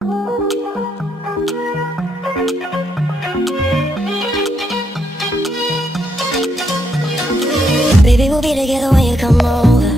Baby, we'll be together when you come over.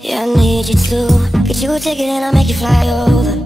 Yeah, I need you too. Get you a ticket and I'll make you fly over.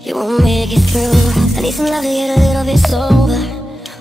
You won't make it through. I need some love to get a little bit sober.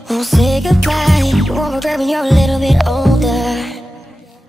Won't say goodbye. You won't regret when you're a little bit older.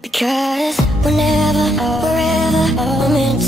Because whenever, meant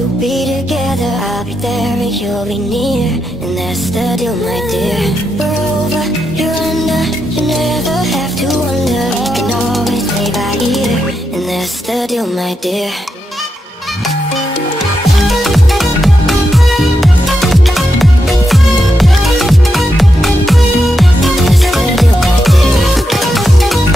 to be together. I'll be there and you'll be near. And that's the deal, my dear. We're over, you're under. You never have to wonder. You can always play by ear And that's the deal, my dear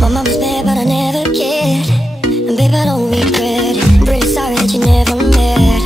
My mama's bad, but I never cared. And babe, I don't regret. It I'm pretty sorry that you never met.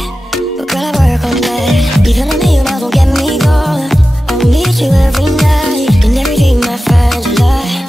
But girl, I work on that. Even a million miles won't get me going I'll meet you every night. And every dream I find your light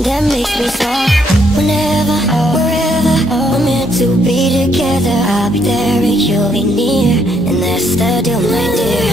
That makes me smile. Whenever, wherever We're meant to be together. I'll be there and you'll be near. And that's the deal, my dear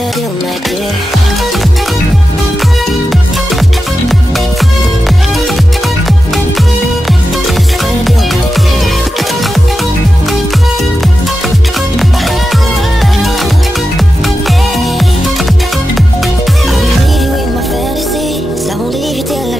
leave you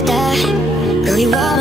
die. Girl, you are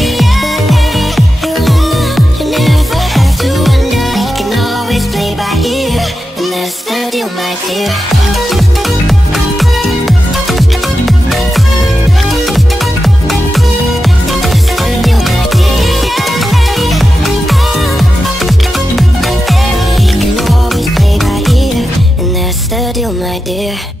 my dear